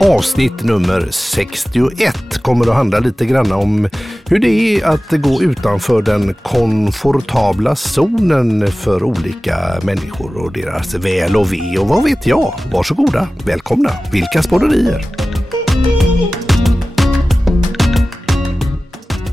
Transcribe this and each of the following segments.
Avsnitt nummer 61 kommer att handla lite grann om hur det är att gå utanför den komfortabla zonen för olika människor och deras väl och ve och vad vet jag. Varsågoda, välkomna. Vilka spårerier!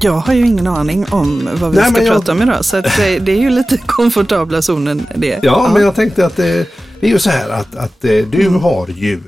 Jag har ju ingen aning om vad vi Nej, ska jag- prata om idag, så det, det är ju lite komfortabla zonen det. Ja, men jag tänkte att det, det är ju så här att, att eh, du har ju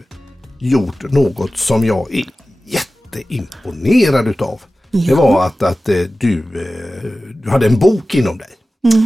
gjort något som jag är jätteimponerad utav. Det var att, att eh, du, eh, du hade en bok inom dig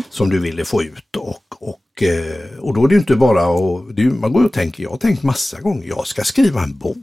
som du ville få ut och, och, eh, och då är det inte bara och det är, ju- man går och tänker, jag har tänkt massa gånger, jag ska skriva en bok.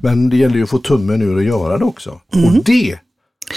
Men det gäller ju att få tummen ur och göra det också. Och det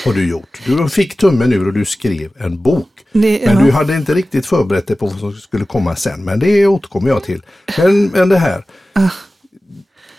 har du gjort. Du fick tummen ur och du skrev en bok. Det- men ja. du hade inte riktigt förberett dig på vad som skulle komma sen. Men det återkommer jag till. Men, men det här. Ah.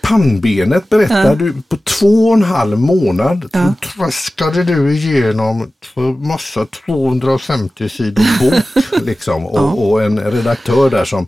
Pannbenet berättar du på två och en halv månad ja. traskade du igenom massa 250 sidor bok. liksom, och, och en redaktör där som,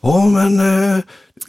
ja men eh,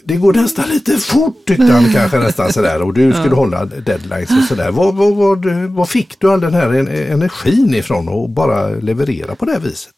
det går nästan lite fort tyckte han kanske nästan sådär och du skulle hålla deadlines och sådär. Vad, vad, vad, vad fick du all den här en- energin ifrån och bara leverera på det här viset?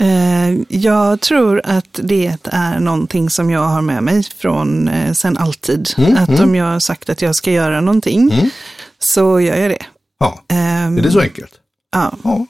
Eh, Jag tror att det är någonting som jag har med mig från eh, sen alltid. Mm, att om jag har sagt att jag ska göra någonting så gör jag det. Ja, Ehm, är det så enkelt? Ja, Ja.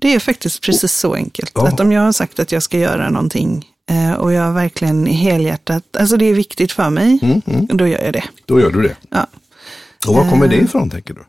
det är faktiskt precis så enkelt. Ja. Att om jag har sagt att jag ska göra någonting eh, och jag verkligen helhjärtat, alltså det är viktigt för mig, Mm, då gör jag det. Då gör du det. Ja. Och var kommer det ifrån tänker du?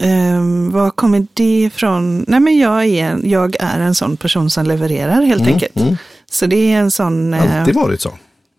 Um, var kommer det ifrån? Nej men jag är, en, jag är en sån person som levererar helt enkelt. mm. Så det är en sån... eh, Alltid varit så.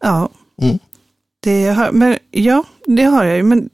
Ja. Mm. Det har, men, ja, det har jag ju. Men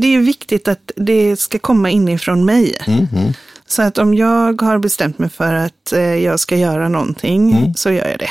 det är viktigt att det ska komma inifrån mig. Mm, mm. Så att om jag har bestämt mig för att eh, jag ska göra någonting så gör jag det.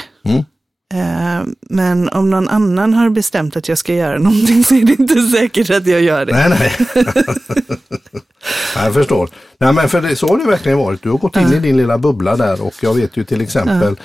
Eh, men om någon annan har bestämt att jag ska göra någonting så är det inte säkert att jag gör det. Nej, nej. Jag förstår. Nej, men för det, så har det verkligen varit. Du har gått in i din lilla bubbla där och jag vet ju till exempel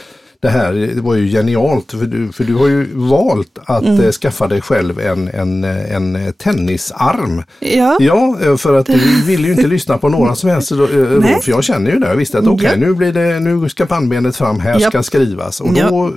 det här det var ju genialt för du, för du har ju valt att Mm. eh, skaffa dig själv en, en, en tennisarm. Ja, Ja, eh, för att du vill ju inte lyssna på några som helst eh, råd. För jag känner ju det. Jag visste att okej, Ja. nu, blir det, nu ska pannbenet fram, här Japp. ska skrivas. Och Ja. då eh,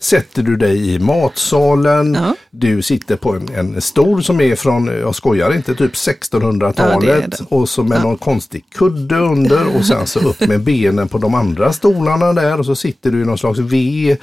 sätter du dig i matsalen. Ja. Du sitter på en, en stol som är från, jag skojar inte, typ Ja, 1600-talet. det är det. och så med någon konstig kudde under och sen så upp med benen på de andra stolarna där och så sitter du i någon slags V.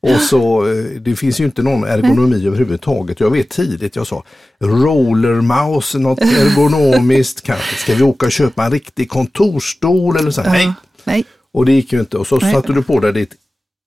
Och så, eh, det finns ju inte någon ergonomi överhuvudtaget. Jag vet tidigt, jag sa roller mouse, något ergonomiskt kanske. Ska vi åka och köpa en riktig kontorsstol eller så? Nej, ja. Nej. och det gick ju inte. Och så Nej. satte du på dig ditt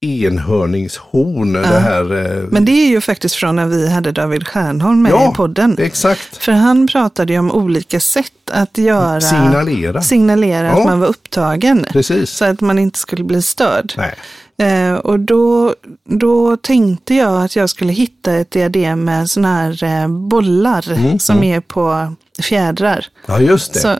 enhörningshorn. Det här, eh, Men det är ju faktiskt från när vi hade David Stjernholm med Ja, i podden. exakt. För han pratade ju om olika sätt att göra, Signalera. signalera Ja. att man var upptagen. Precis. Så att man inte skulle bli störd. Nej. Eh, och då, då tänkte jag att jag skulle hitta ett diadem med sådana här eh, bollar Mm, som är på fjädrar. Ja, just det. Så-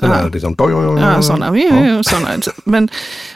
Sån här ja. liksom, Ja, sådana. Ja. såna. Men,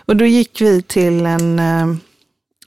och då gick vi till en, eh,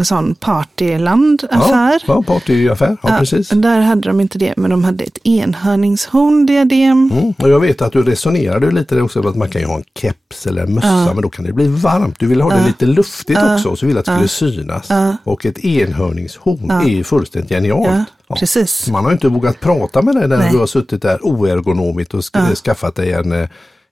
en sån partyland-affär. Ja, ja, partyaffär. Ja, precis. Där hade de inte det, men de hade ett enhörningshorn-diadem. Mm. Och jag vet att du resonerade lite också att man kan ju ha en keps eller en mössa, men då kan det bli varmt. Du ville ha det lite luftigt också och så ville att det skulle synas. Och ett enhörningshorn är ju fullständigt genialt. Ja, Ja. precis. Man har inte vågat prata med dig när Nej. du har suttit där oergonomiskt och sk- skaffat dig en, eh,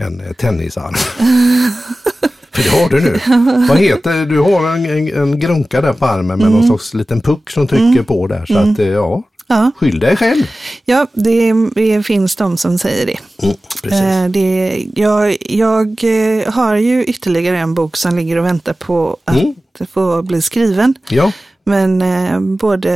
en tennisarm. För det har du nu. Vad heter Du har en, en, en grunka där på armen med någon slags liten puck som trycker på där. Så att eh, ja, Ja. skyll dig själv. Ja, det, det finns de som säger det. Mm, precis. Eh, det jag, jag eh, har ju ytterligare en bok som ligger och väntar på att Mm. få bli skriven. Ja, Men eh, både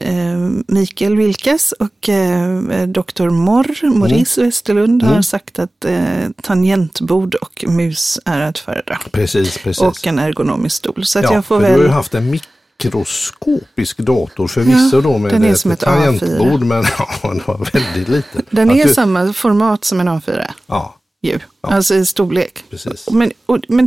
eh, Mikael Wilkes och eh, Dr. Morr, Maurice Westerlund, har sagt att eh, tangentbord och mus är att föredra. precis, precis. Och en ergonomisk stol. Så att ja, jag får för Du har ju väl... haft en mikroskopisk dator förvisso Ja, då med den är ett som ett tangentbord men ja, den var väldigt liten. Den Att är du, samma format som en A4. Ja, Ju. Alltså i storlek. precis. Men, och, men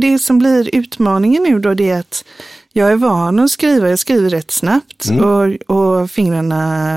det som blir utmaningen nu då det är att Jag är van att skriva, jag skriver rätt snabbt Mm. och, och fingrarna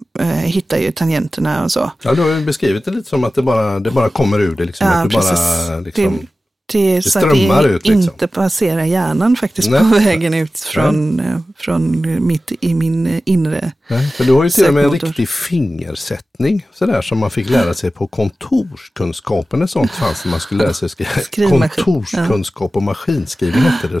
eh, hittar ju tangenterna och så. Ja, du har ju beskrivit det lite som att det bara, det bara kommer ur det. Liksom, Ja, att du bara, precis. liksom, Det Det så att det ut, liksom. inte passerar hjärnan faktiskt Nej. på vägen ut från, eh, från mitt i min eh, inre. nej, för du har ju till och med en riktig fingersättning sådär som man fick lära sig på kontorskunskapen. Ett sånt fanns när man skulle lära sig skriva. Kontorskunskap och maskinskrivning det. Då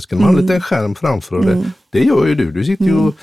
skulle man ha en liten skärm framför och det, det gör ju du. Du sitter ju och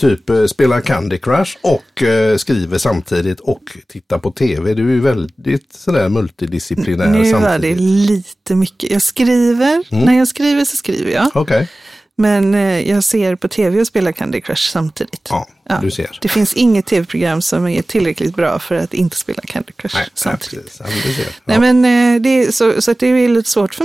typ eh, spelar Candy Crush och eh, skriver samtidigt och tittar på tv. Du är ju väldigt sådär multidisciplinär Nu var det samtidigt. lite mycket. Jag skriver, Mm. när jag skriver så skriver jag. Okej, Men eh, jag ser på tv och spelar Candy Crush samtidigt. ja, Ja. du ser. Det finns inget tv-program som är tillräckligt bra för att inte spela Candy Crush Nej, nej, samtidigt. precis. Ja. Nej, men det är så, så det är lite svårt för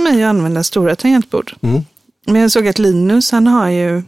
mig att använda stora tangentbord. Mm. Men jag såg att Linus, han har ju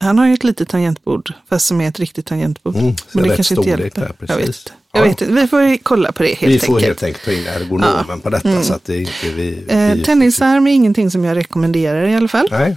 han har ju ett litet tangentbord, fast som är ett riktigt tangentbord. Mm, men det kanske inte hjälper. där, jag vet. Jag Ja. vet inte. Vi får ju kolla på det helt Vi får enkelt. helt enkelt ta in ergonomen på detta så att det inte vi... Eh, vi tennisarm är ingenting som jag rekommenderar i alla fall. Nej,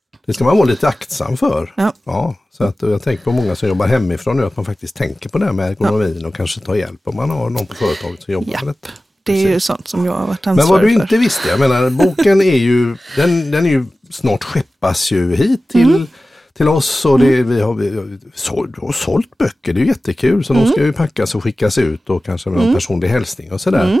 det ska man vara lite aktsam för. Ja. så att jag tänker på många som jobbar hemifrån nu att man faktiskt tänker på det här med ergonomin och kanske tar hjälp om man har någon på företaget som jobbar med detta. Det är ju sånt som jag har varit Men vad ansvarig du för. inte visste, jag menar boken är ju, den, den är ju snart skeppas ju hit till, Mm. Till oss och det, vi har, vi har, du har sålt böcker, det är ju jättekul. Så Mm. de ska ju packas och skickas ut och kanske med någon personlig hälsning och sådär.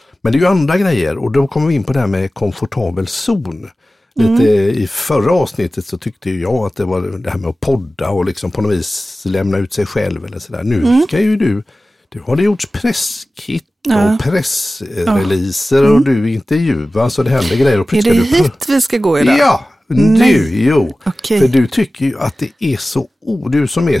Men det är ju andra grejer och då kommer vi in på det här med komfortabel zon. Lite Mm. I förra avsnittet så tyckte jag att det var det här med att podda och liksom på något vis lämna ut sig själv eller sådär. Nu Mm. ska ju du, du har det gjorts presskit Ja. och pressreleaser och du intervjuas och det händer grejer. Och Är det hit vi ska gå idag? Ja, du, Nej. jo. Okej. För du tycker ju att det är så, oh, du som är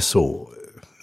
så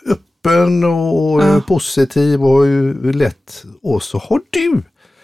öppen och Ja. positiv och ju lätt. Och så har du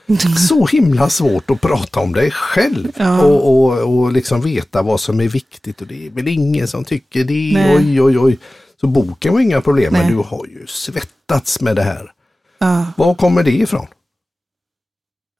så himla svårt att prata om dig själv Ja. och, och, och liksom veta vad som är viktigt och det är väl ingen som tycker det. Nej. Oj, oj, oj. Så boken var inga problem, men Nej. du har ju svettats med det här. Ja. Var kommer det ifrån?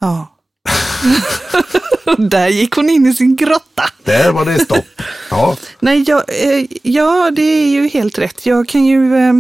ja. Där gick hon in i sin grotta. Där var det stopp. Ja, Nej, jag, eh, ja, det är ju helt rätt. Jag kan ju eh,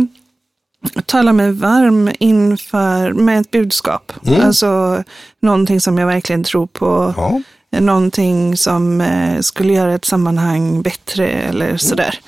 tala mig varm inför med ett budskap. Mm. Alltså någonting som jag verkligen tror på. ja. Någonting som eh, skulle göra ett sammanhang bättre eller sådär.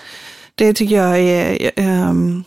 Det tycker jag är ehm,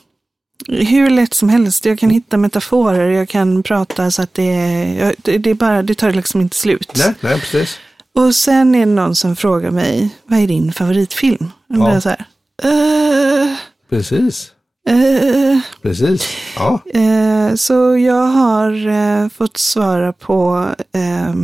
hur lätt som helst. Jag kan hitta metaforer, jag kan prata så att det, det, det, är bara, det tar liksom inte slut. Nej, nej, precis. Och sen är det någon som frågar mig, vad är din favoritfilm? Och Ja. jag så här, "Eh, Precis. eh." Precis. Ja. Eh, Så jag har eh, fått svara på eh,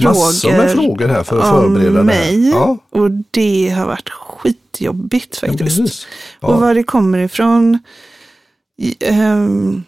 Massor med frågor frågor här för att om förbereda det här. mig. Ja, Och det har varit skitjobbigt ja, faktiskt. precis. Och Ja. var det kommer ifrån, ehm,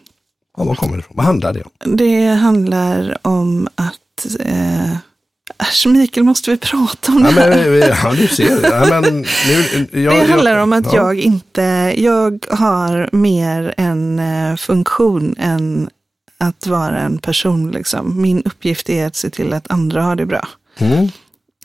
Ja, var kommer det ifrån? Vad handlar det om? det handlar om att eh, Äsch, Mikael, måste vi prata om Ja, det här? men, vi- ja, du ser. Ja, men, nu, jag, det handlar om att ja. jag inte, jag har mer en eh, funktion än att vara en person. Liksom. Min uppgift är att se till att andra har det bra. Mm,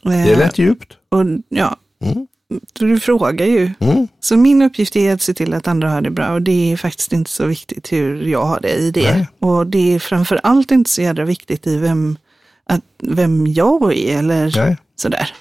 det Eh, lät djupt. och, ja, Mm, du frågar ju. mm, Så min uppgift är att se till att andra har det bra och det är faktiskt inte så viktigt hur jag har det i det. Nej. Och det är framför allt inte så jädra viktigt i vem, att, vem jag är eller nej. sådär.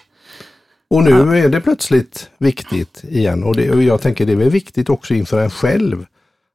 Och nu är det plötsligt viktigt igen. Och, det, och jag tänker det är viktigt också inför en själv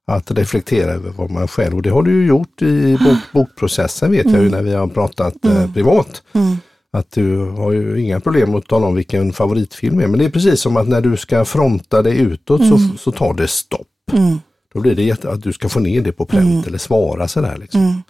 att reflektera över vad man själv, och det har du ju gjort i bok, bokprocessen vet jag ju när vi har pratat eh, privat. Mm. Att du har ju inga problem att tala om vilken favoritfilm är. Men det är precis som att när du ska fronta dig utåt så, så tar det stopp. Mm. Då blir det jätte, att du ska få ner det på pränt eller svara sådär. Liksom. Mm.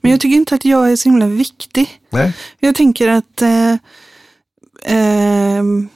Men jag tycker inte att jag är så himla viktig. Nej, Jag tänker att eh, ehm,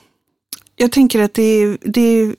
jag tänker att det, det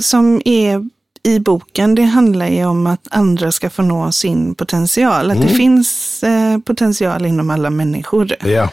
som är i boken, det handlar ju om att andra ska få nå sin potential. Att det Mm. finns eh, potential inom alla människor. ja.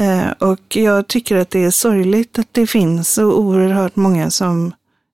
Eh, och jag tycker att det är sorgligt att det finns så oerhört många som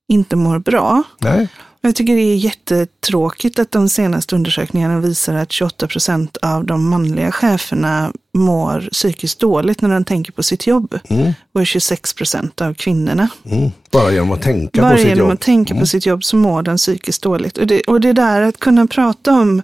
inte mår bra. Nej. Jag tycker det är jättetråkigt att de senaste undersökningarna visar att 28 procent av de manliga cheferna mår psykiskt dåligt när de tänker på sitt jobb. Mm. Och 26 procent av kvinnorna. Mm. Bara genom att tänka Bara på sitt genom jobb. att tänka Mm. på sitt jobb så mår den psykiskt dåligt. Och det, och det där att kunna prata om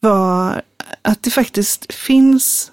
vad, att det faktiskt finns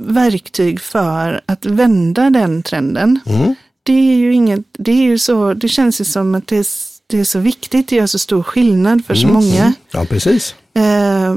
verktyg för att vända den trenden. Mm. Det är ju inget, det är ju så, det känns ju som att det är, det är så viktigt, det gör så stor skillnad för så Mm. många. Ja, precis. Eh,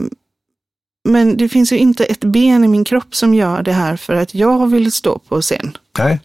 men det finns ju inte ett ben i min kropp som gör det här för att jag vill stå på scen. Nej.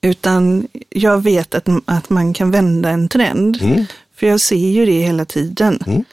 Utan jag vet att, att man kan vända en trend. Mm. För jag ser ju det hela tiden. Mm.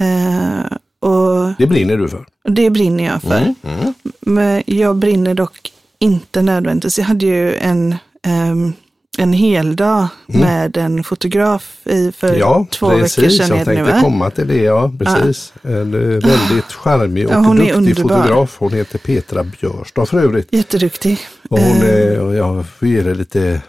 Eh, och Det brinner du för. det brinner jag för. Mm. Mm. Men jag brinner dock inte nödvändigtvis. Jag hade ju en, ehm, en hel dag med en fotograf i, för Mm. Ja, två precis. veckor sedan. Jag är det nu, tänkte va? komma till det. Ja, precis. En eh, väldigt charmig och Ja, hon är duktig underbar. fotograf. Hon heter Petra Björstad för övrigt. Jätteduktig. Och hon Eh, är, och jag får ge det lite,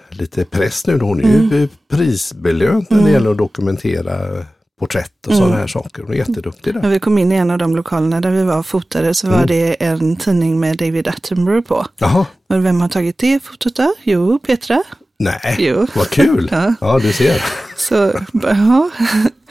lite press nu. Hon är Mm. ju prisbelönt när det gäller att dokumentera porträtt och Mm. sådana här saker. Hon är jätteduktig När där. vi kom in i en av de lokalerna där vi var och fotade så Mm. var det en tidning med David Attenborough på. Jaha, Och vem har tagit det fotot då? Jo, Petra. nej, Jo. vad kul. Ja. Ja, du ser. Så, jaha.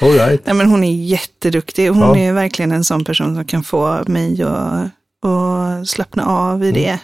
All right. Nej, men hon är jätteduktig. Hon Ja. är verkligen en sån person som kan få mig att, att slappna av Mm. i det.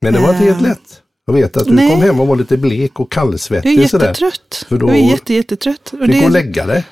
Men det var inte helt Eh, lätt. Jag vet att du nej. kom hem och var lite blek och Jag är kallsvettig jättetrött. För då Jag är jätte, jättetrött. Och fick det hon lägga dig.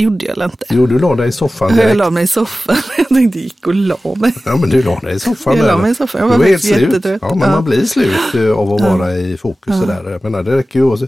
Gjorde jag inte. Jo, du la dig i soffan Jag direkt. la mig i soffan. Jag tänkte gick och la mig. Ja, men du la dig i soffan. Jag la där. mig i soffan. Jag Du var helt slut. Ja, men Ja. man blir slut eh, av att vara i fokus Ja. sådär. Jag menar, det räcker ju att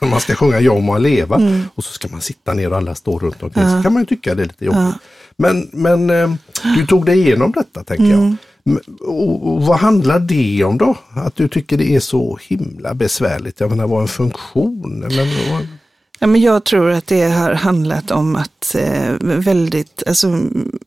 man ska sjunga Jag må leva Mm. och så ska man sitta ner och alla står runt omkring. Ja. Så kan man ju tycka det är lite jobbigt. Ja. Men, men eh, du tog dig igenom detta tänker Mm. jag. Och, vad handlar det om då? Att du tycker det är så himla besvärligt? Jag menar, vad en funktion? Men, vad- Ja, men jag tror att det har handlat om att eh, väldigt, alltså mm,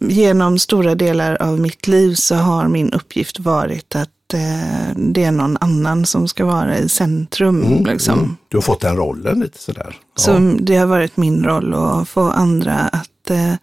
genom stora delar av mitt liv så har min uppgift varit att eh, det är någon annan som ska vara i centrum. Mm, liksom. mm. Du har fått den rollen lite sådär. Ja. Så det har varit min roll att få andra att, eh,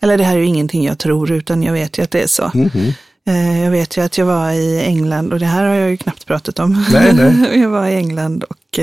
eller det här är ju ingenting jag tror utan jag vet ju att det är så. Mhm. Eh, Jag vet ju att jag var i England och det här har jag ju knappt pratat om. Nej, nej. jag var i England och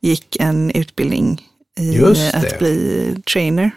gick en utbildning i eh, att bli trainer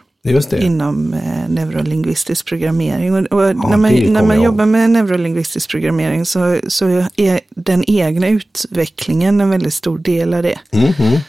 inom eh, neurolingvistisk programmering. Och, och när det man, när man jobbar med neurolingvistisk programmering så, så är den egna utvecklingen en väldigt stor del av det. Mhm.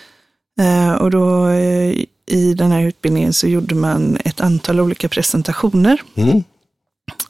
Eh, och då eh, i den här utbildningen så gjorde man ett antal olika presentationer. Mm.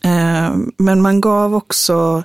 Eh, Men man gav också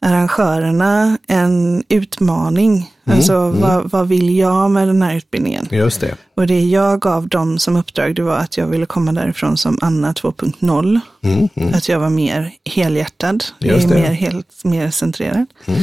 arrangörerna en utmaning. Mm, Alltså mm. Vad, vad vill jag med den här utbildningen? Just det. Och det jag gav dem som uppdrag det var att jag ville komma därifrån som Anna 2.0. Mm. Mm. Att jag var mer helhjärtad, Just det. mer, helt, mer centrerad. Mm.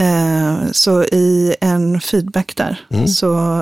Eh, Så i en feedback där, Mm. så,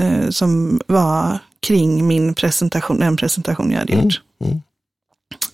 eh, som var kring min presentation, den presentation jag hade Mm. gjort,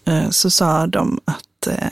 eh, så sa de att eh,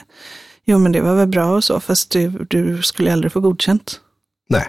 jo men det var väl bra och så, fast du, du skulle aldrig få godkänt. Nej.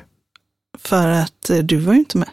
För att eh, du var ju inte med.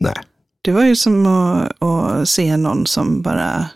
Nej. Det var ju som att, att se någon som bara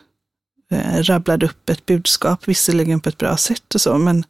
eh, rabblade upp ett budskap, visserligen på ett bra sätt och så, men,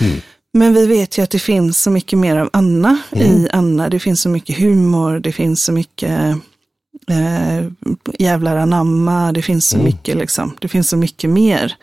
Mm. men vi vet ju att det finns så mycket mer av Anna Mm. i Anna. Det finns så mycket humor, det finns så mycket eh, jävlar anamma, det finns så Mm. mycket liksom, det finns så mycket mer.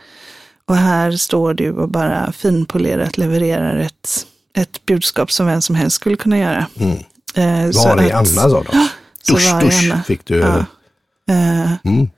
Och här står du och bara finpolerat levererar ett, ett budskap som vem som helst skulle kunna göra. Mm. Eh, Var är Anna sa de? Dusch, dusch fick du. Ja. Eh, Mm.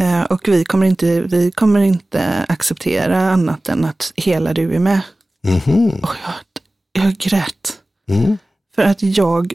Eh, Och vi kommer, inte, vi kommer inte acceptera annat än att hela du är med. Mhm. Och jag, jag grät. Mm. För att jag,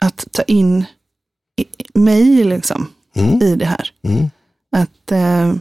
att ta in mig liksom Mm. i det här. Mm. Att, eh,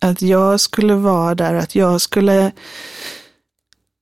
att jag skulle vara där, att jag skulle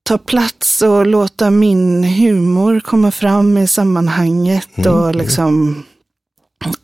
ta plats och låta min humor komma fram i sammanhanget Mm, och mm. liksom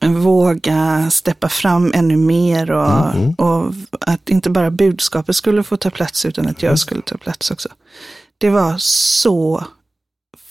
våga steppa fram ännu mer och, Mm, mm. och att inte bara budskapet skulle få ta plats utan att jag Mm. skulle ta plats också. Det var så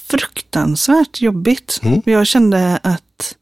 fruktansvärt jobbigt. Mm. Jag kände att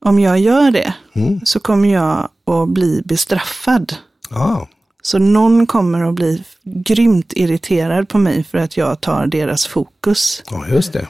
om jag gör det Mm. så kommer jag att bli bestraffad. Ja, Så någon kommer att bli grymt irriterad på mig för att jag tar deras fokus. ja just det.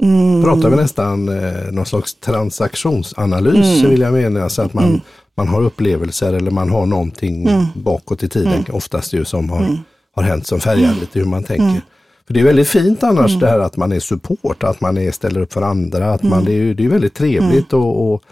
Mm. Pratar vi nästan eh, någon slags transaktionsanalys Mm. vill jag mena. Så att man, man har upplevelser eller man har någonting Mm. bakåt i tiden, oftast ju som har, har hänt som färgar Mm. lite hur man tänker. För det är väldigt fint annars det här att man är support, att man är, ställer upp för andra. Att Mm. man, det, är, det är väldigt trevligt och, och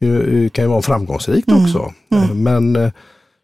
ju- kan ju vara framgångsrikt Mm. också. Eh, Men eh,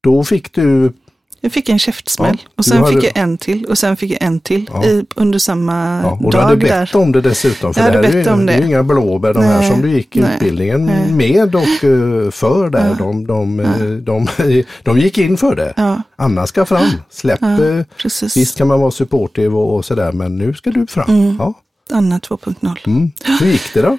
då fick du, Jag fick en käftsmäll Ja, och du sen hade- fick jag en till och sen fick jag en till Ja. i, under samma ja, och du dag hade bett där. om det dessutom. För Jag det, hade här är ju, bett om det är det. inga blåbär de här Nej, som du gick i nej, utbildningen nej. med och eh, för där. De, de, de, de, de gick in för det. Ja, Anna ska fram, släpp. Ja, eh, precis. Visst kan man vara supportive och, och sådär men nu ska du fram. Ja. Anna 2.0. Mm. Hur gick det då?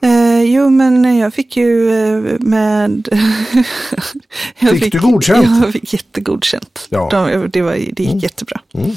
Eh, jo, men jag fick ju eh, med... jag Fick du godkänt? Jag fick jättegodkänt. Ja. De, det, var, det gick jättebra. Mm.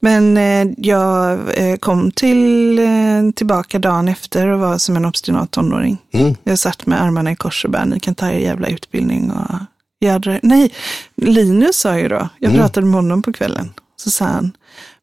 Men eh, jag eh, kom till, eh, tillbaka dagen efter och var som en obstinat tonåring. Mm. Jag satt med armarna i kors och bara, ni kan ta er jävla utbildning och det. Nej, Linus sa ju då, jag Mm. pratade med honom på kvällen, så sa han,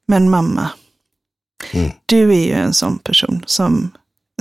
men mamma, Mm. du är ju en sån person som,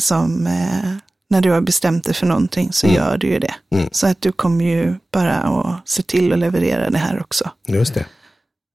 som eh, när du har bestämt dig för någonting så Mm. gör du ju det. Mm. Så att du kommer ju bara att se till att leverera det här också, Just det.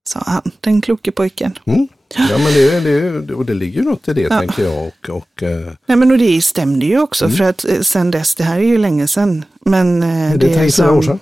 sa han, den kloke pojken. Mm. Ja men det, det, och det ligger ju något i det Ja. tänker jag. Och, och, eh, Nej men och det stämde ju också, Mm. för att eh, sen dess, det här är ju länge sedan, men eh, det det, är tre, fyra år sedan.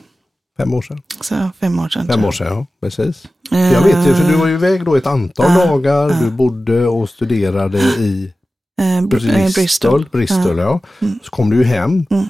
Fem år sedan. Så, fem år sedan. Fem år sedan, ja precis. jag. Jag vet ju, för du var ju iväg då ett antal Ja, dagar. ja. Du bodde och studerade i Eh, eh, Bristol. Bristol. Bristol, ja. Mm. Så kom du ju hem. Mm.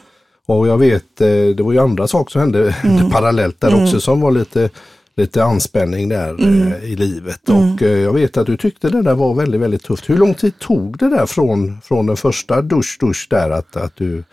Och jag vet, eh, det var ju andra saker som hände Mm. parallellt där Mm. också som var lite, lite anspänning där Mm. eh, i livet. Mm. Och eh, jag vet att du tyckte det där var väldigt, väldigt tufft. Hur lång tid tog det där från, från den första dusch, dusch där att, att du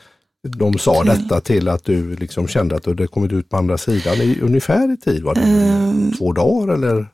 de sa detta till att du liksom kände att du hade kommit ut på andra sidan i ungefär i tid? Var det Ehm, två dagar eller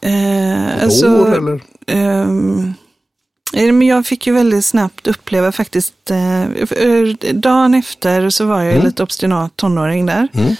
ett alltså, år? Eller? men jag fick ju väldigt snabbt uppleva faktiskt, eh, dagen efter så var jag Mm. lite obstinat tonåring där. Mm.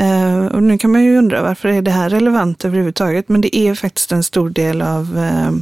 Eh, och nu kan man ju undra varför är det här relevant överhuvudtaget? Men det är faktiskt en stor del av, eh,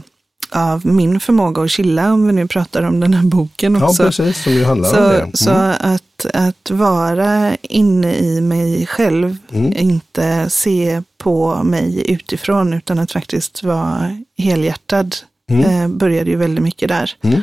av min förmåga att chilla, om vi nu pratar om den här boken Ja, också. precis, som ju handlar om så det. Mm. så att, att vara inne i mig själv, Mm. inte se på mig utifrån, utan att faktiskt vara helhjärtad, Mm. eh, började ju väldigt mycket där. Mm.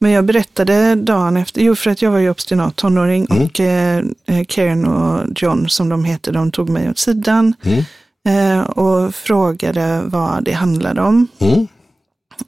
Men jag berättade dagen efter, jo för att jag var ju obstinat tonåring Mm. och eh, eh, Karen och John som de heter, de tog mig åt sidan Mm. eh, och frågade vad det handlade om.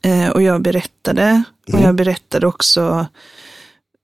Mm. Eh, och jag berättade. Och Mm. jag berättade också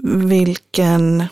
vilken,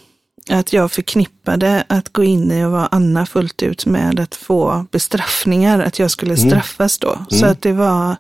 att jag förknippade att gå in i och vara Anna fullt ut med att få bestraffningar, att jag skulle Mm. straffas då. Så Mm. att det var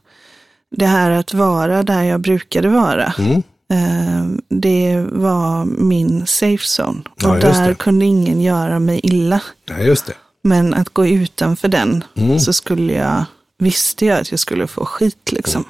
det här att vara där jag brukade vara. Mm. Eh, det var min safe zone. Ja, och där kunde ingen göra mig illa. Ja. Men att gå utanför den Mm. så skulle jag, visste jag att jag skulle få skit liksom.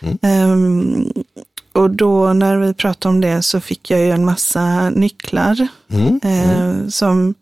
Mm. Ehm, och då när vi pratade om det så fick jag ju en massa nycklar. Mm. eh, som,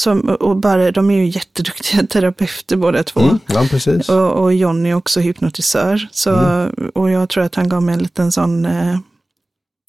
som, och bara, de är ju jätteduktiga terapeuter båda två. Mm. Ja, precis. Och, och John är också hypnotisör. Så, Och jag tror att han gav mig en liten sån eh,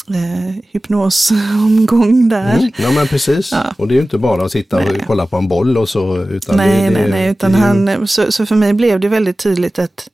eh, hypnosomgång där. Mm. Ja men precis. Ja. Och det är ju inte bara att sitta och Nej. kolla på en boll och så. Utan nej, det, det, nej, nej, utan det han, så, så för mig blev det väldigt tydligt att,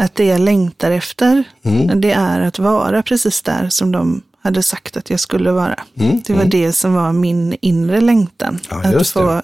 att det jag längtar efter, Mm. det är att vara precis där som de hade sagt att jag skulle vara. Mm. Det var mm. det som var min inre längtan. Ja, att få,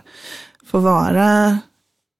få vara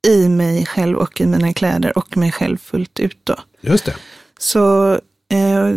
i mig själv och i mina kläder och mig själv fullt ut då. Just det. Så eh,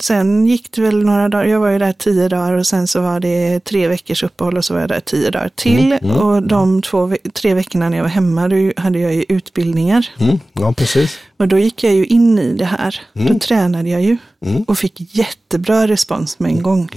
sen gick det väl några dagar, jag var ju där tio dagar och sen så var det tre veckors uppehåll och så var jag där tio dagar till. Mm, mm, och de två, tre veckorna när jag var hemma då hade jag ju utbildningar. Mm. Ja precis. Och då gick jag ju in i det här. Mm. Då tränade jag ju Mm. och fick jättebra respons med en gång.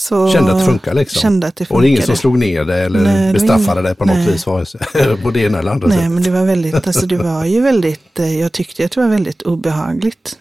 Mm. Så Kände att det funkar liksom. Kände att det Och det är ingen funkade. som slog ner det eller Nej, det bestraffade dig på något nej. vis. På det ena eller andra Nej, sättet. men det var väldigt, alltså det var ju väldigt, eh, jag tyckte att det var väldigt obehagligt.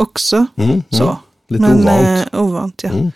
också. Mm, Så. mm. Lite Men, ovant. Eh, ovant ja. Mm.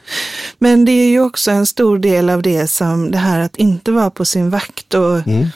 Men det är ju också en stor del av det som det här att inte vara på sin vakt. Och, Mm.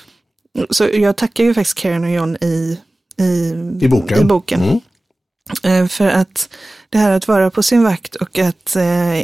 Så jag tackar ju faktiskt Karen och John i, i, I boken. I boken. Mm. Eh, För att det här att vara på sin vakt och att eh,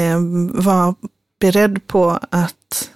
eh, vara beredd på att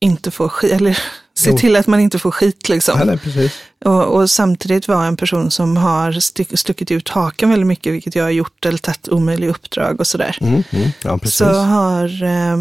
inte få skit, eller se till att man inte får skit liksom. Nej, nej. Och, och samtidigt vara en person som har styck, stuckit ut hakan väldigt mycket, vilket jag har gjort, eller tagit omöjliga uppdrag och sådär. Mm, mm. Ja. Så har eh,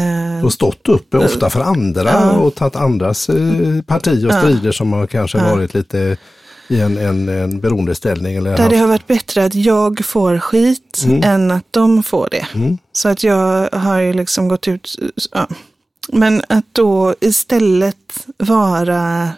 eh, och stått upp ofta för andra Ja. och tagit andras eh, parti och Ja. strider som har kanske Ja. varit lite i en, en, en beroendeställning. Eller där det har varit bättre att jag får skit Mm. än att de får det. Mm. Så att jag har ju liksom gått ut. Ja. Men att då istället vara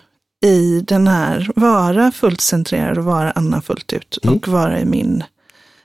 i den här, vara fullt centrerad och vara Anna fullt ut Mm. och vara i min,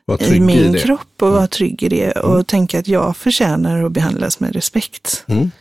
Var i min det. kropp och vara trygg i det och tänka att jag förtjänar att behandlas med respekt. Mm.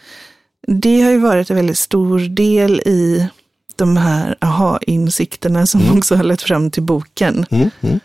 Det har ju varit en väldigt stor del i de här aha-insikterna som också har lett fram till boken. Mm. Mm.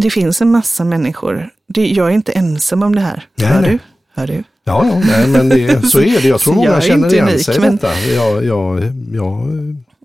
Det finns en massa människor. Det, jag är inte ensam om det här. Nej, Hör nej. du? Hör du? Ja, ja nej, men det, så är det. Jag tror jag många är känner igen unik, sig i men- detta. Jag, jag, jag,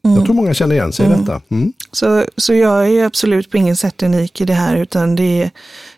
jag tror många känner igen sig i detta. Mm. Så, så jag är absolut på inget sätt unik i det här, utan det,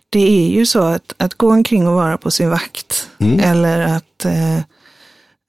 det är ju så att, att gå omkring och vara på sin vakt, Mm. eller att eh,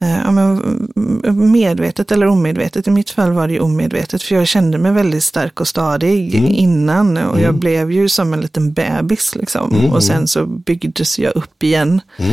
ja, men, mm, medvetet eller omedvetet, i mitt fall var det ju omedvetet, för jag kände mig väldigt stark och stadig Mm. innan, och jag blev ju som en liten bebis, liksom. Mm, och sen så byggdes jag upp igen, Mm.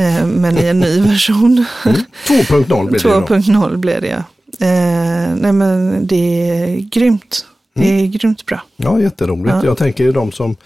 eh, men i en ny version. Mm. 2.0 blir det då. 2.0 blev det, ja. Eh, nej men det är grymt. Det är grymt bra. Ja, jätteroligt. Ja. Jag tänker de som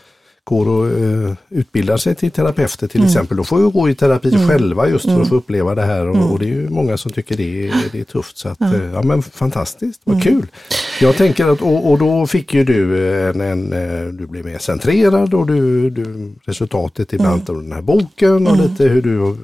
går och eh, utbildar sig till terapeuter till exempel, de får ju gå i terapi själva just för att få uppleva det här och, och det är ju många som tycker det är, det är tufft. Så att, ja. ja men fantastiskt, vad kul. Jag tänker att, och, och då fick ju du en, en eh, du blev mer centrerad och du, du resultatet i bland av den här boken och lite hur du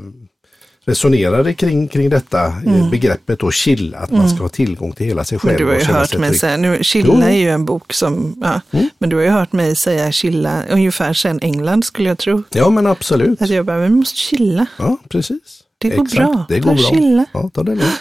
resonerade kring, kring detta eh, begreppet då chilla, att man ska ha tillgång till hela sig själv. Men du har och ju hört mig trygg. säga, nu, chilla är ju en bok som, ja, men du har ju hört mig säga chilla ungefär sedan England skulle jag tro. Ja men absolut. Att jag bara, vi måste chilla. Ja, precis. Det går bra. Det går bra. chilla. Ja, ta det lugnt.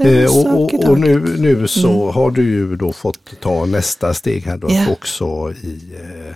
Eh, och, och, och nu, nu så har du ju då fått ta nästa steg här då Ja. också i, eh,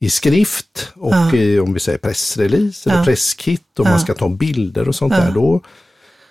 i skrift och Ja. i, om vi säger pressrelease eller Ja. presskit och Ja. man ska ta bilder och sånt där. Då,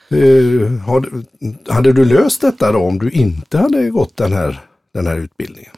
eh, hade du löst detta då om du inte hade gått den här, den här utbildningen?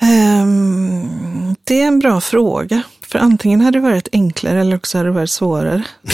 Ehm, det är en bra fråga. För antingen hade det varit enklare eller också hade det varit svårare.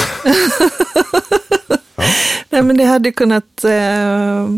Nej, men det hade kunnat... Eh,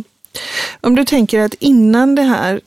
om du tänker att innan det här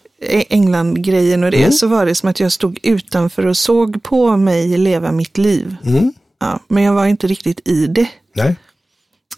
England-grejen och det, Mm. så var det som att jag stod utanför och såg på mig leva mitt liv. Mm. Ja, men jag var inte riktigt i det. Nej.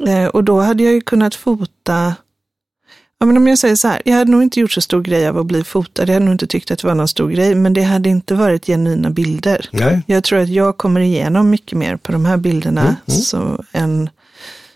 Eh, och då hade jag ju kunnat fota, ja men om jag säger så här, jag hade nog inte gjort så stor grej av att bli fotad, jag hade nog inte tyckt att det var någon stor grej, men det hade inte varit genuina bilder. Nej. Jag tror att jag kommer igenom mycket mer på de här bilderna Mm, Så, än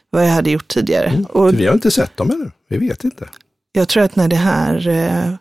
vad jag hade gjort tidigare. Och För vi har inte sett dem ännu. Vi vet inte. jag tror att när det här eh,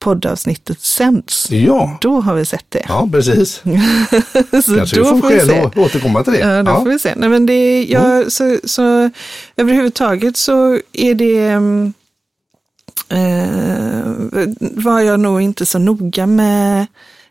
poddavsnittet sänds, Ja, då har vi sett det. ja precis. så Kanske vi då får får vi skäl att återkomma till det. Ja, då får vi se. Nej, men det, jag, så, så, överhuvudtaget så är det, mm, eh, var jag nog inte så noga med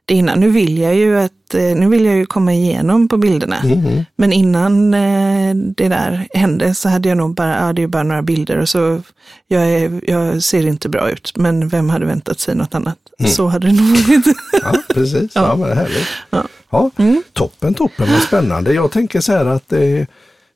det innan. Nu vill jag ju att, eh, nu vill jag ju komma igenom på bilderna. Mhm. Men innan eh, det där hände så hade jag nog bara, ja det är bara några bilder och så, jag, är, jag ser inte bra ut, men vem hade väntat sig något annat? Så hade det nog varit. Ja, precis. Ja. men det är härligt. Ja. Ja, Toppen, toppen, vad spännande. Jag tänker så här att eh,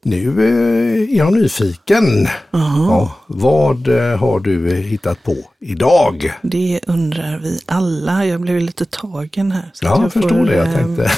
nu eh, är jag nyfiken. Ja, vad eh, har du hittat på idag? Det undrar vi alla. Jag blev lite tagen här. Så Ja, jag förstår det. Jag eh, tänkte.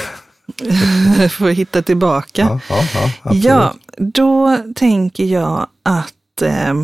får hitta tillbaka. Ja, ja. Ja, då tänker jag att eh,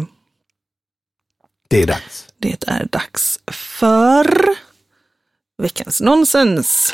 Det är dags. det är dags för veckans nonsens.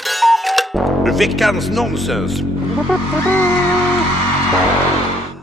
Veckans nonsens.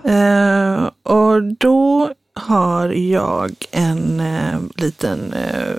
Eh, och då har jag en eh, liten eh,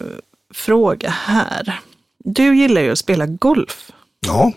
fråga här. Du gillar ju att spela golf. Ja,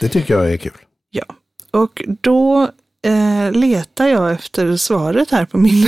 det tycker jag är kul. Ja, och då eh, letar jag efter svaret här på min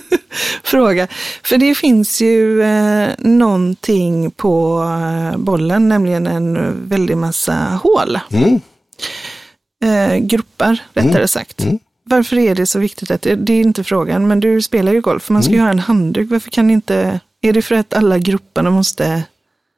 fråga. För det finns ju eh, någonting på eh, bollen, nämligen en väldig massa hål. Mm. Eh, gruppar, rättare sagt. Mm. Varför är det så viktigt? att Det det är inte frågan, men du spelar ju golf. Man ska Mm. ju ha en handduk. Varför kan inte... Är det för att alla grupperna måste...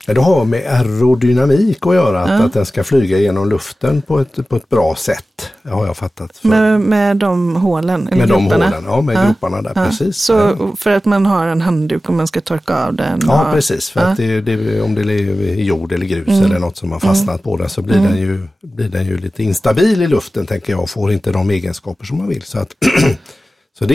Det har med aerodynamik att göra, att, Ja. att den ska flyga genom luften på ett, på ett bra sätt. Det har jag fattat. För, med Med, med de hålen, eller de hålen, ja med Ja. grupparna där, Ja, precis. Så för att man har en handduk och man ska torka av den? Ja, och- precis. För att det, det, om det är jord eller grus Mm. eller något som har fastnat på den så blir, den ju, blir den ju lite instabil i luften tänker jag och får inte de egenskaper som man vill. Så, att, så det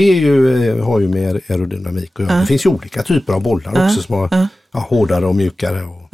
är ju, eh, har ju med aerodynamik att göra. Det finns ju olika typer av bollar också som har ja, hårdare och mjukare. Och,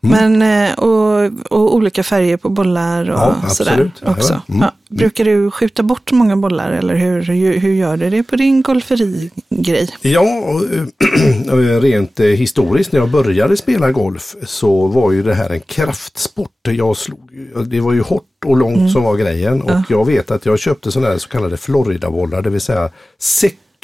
Men, eh, och, och olika färger på bollar och Ja, sådär. Ja, också. ja. Mm. Ja. Brukar du skjuta bort många bollar eller hur, hur, gör du det på din golferigrej? Ja, eh, rent eh, historiskt när jag började spela golf så var ju det här en kraftsport. Jag slog, det var ju hårt och långt som var grejen och jag vet att jag köpte sådana här så kallade Florida-bollar, det vill säga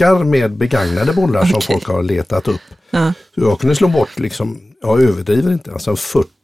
säckar med begagnade bollar som folk har letat upp. Ja. Så jag kunde slå bort, liksom, jag överdriver inte, alltså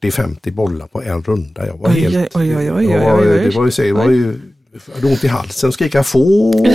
40-50 bollar på en runda. Jag var Oj, helt... oj, oj, oj, var-. Det var ju, så- det var ju jag hade ont i halsen, skrika får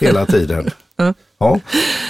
hela tiden. Ja,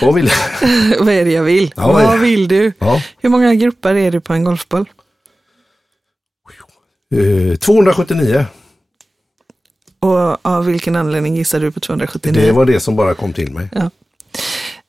vad vill Vad är det jag vill? Ja, vad Vad vill du? Ja. Hur många grupper är det på en golfboll? Eh, 279. Och av vilken anledning gissar du på 279? Det var det som bara kom till mig. ja.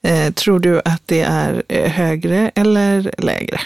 eh, tror du att det är eh, högre eller lägre?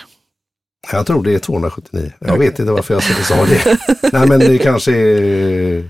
Jag tror det är 279. Jag vet inte varför jag sa det. Nej men det kanske är...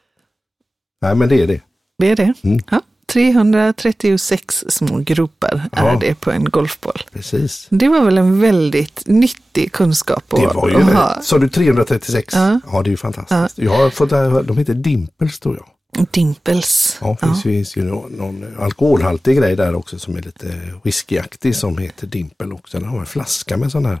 Nej men det är det. Det är det. Mm. Ja. 336 små gropar är Ja. det på en golfboll. Precis. Det var väl en väldigt nyttig kunskap Det att, var ju, att ha. sa du 336? Ja. Ja, det är ju fantastiskt. Jag har fått, de heter Dimples tror jag. Dimples. Ja, det finns, ju- finns ju någon, någon alkoholhaltig grej där också som är lite whiskyaktig som heter Dimple också. Den har en flaska med sån här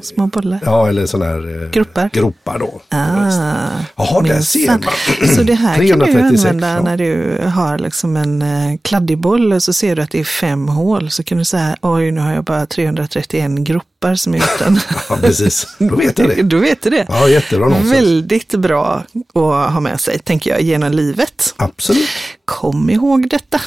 små, bollar. ja eller sån här eh, Gropar. gropar då. Ah, Jaha, där ser man. Så det här kan du 336, använda ja. när du har liksom en eh, kladdig boll och så ser du att det är fem hål. Så kan du säga, oj nu har jag bara 331 gropar som är utan. Ja, precis. Då vet jag det. Då vet du det. Ja, jättebra nonsens. Väldigt bra att ha med sig, tänker jag, genom livet. Absolut. Kom ihåg detta.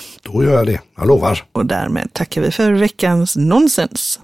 Då gör jag det. Jag lovar. Och därmed tackar vi för veckans nonsens.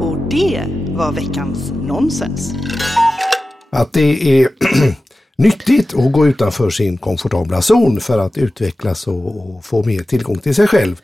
Och det var veckans nonsens. Att det är nyttigt att gå utanför sin komfortabla zon för att utvecklas och, och få mer tillgång till sig själv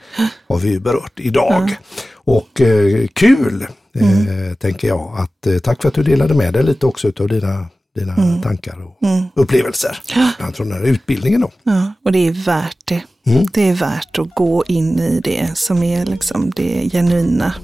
har vi berört idag. Och eh, kul eh, tänker jag. att eh, Tack för att du delade med dig lite också utav dina, dina tankar och upplevelser. Bland annat från den här utbildningen då. Ja, och det är värt det. Mm. Det är värt att gå in i det som är liksom det genuina.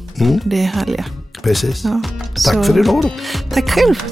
Det är härliga. Precis. Ja, Mm. Tack så- för idag då. Tack själv.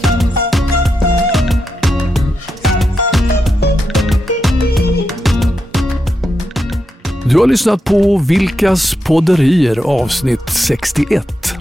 Du har lyssnat på Vilkas podderier avsnitt 61.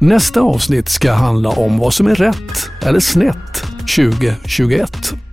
Nästa avsnitt ska handla om vad som är rätt eller snett 2021.